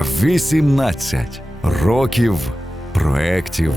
18 років проєктів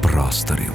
просторів.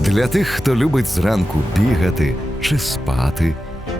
Для тих, хто любить зранку бігати чи спати,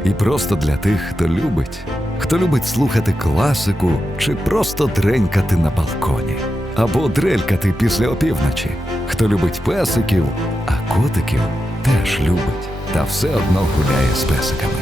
і просто для тих, хто любить, хто любить слухати класику чи просто дренькати на балконі, або дрелькати після опівночі, хто любить песиків, а котиків теж любить, та все одно гуляє з песиками.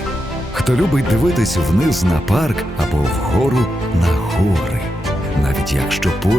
Хто любить дивитись вниз на парк або вгору на якщо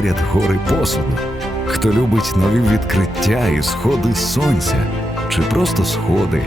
поряд гори посуду. Хто любить нові відкриття і сходи сонця, чи просто сходи,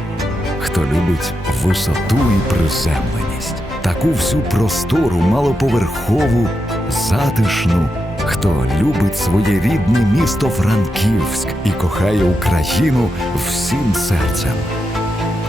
хто любить висоту і приземленість, таку всю простору, малоповерхову, затишну, хто любить своє рідне місто Франківськ і кохає Україну всім серцем.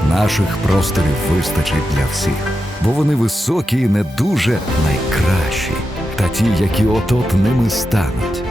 Наших просторів вистачить для всіх, бо вони високі і не дуже найкращі, та ті, які от-от ними стануть.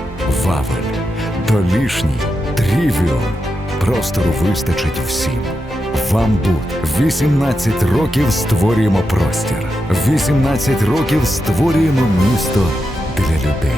Вавель, Долішній, Трівіум. Простору вистачить всім. Вам буд 18 років створюємо простір. 18 років створюємо місто для людей.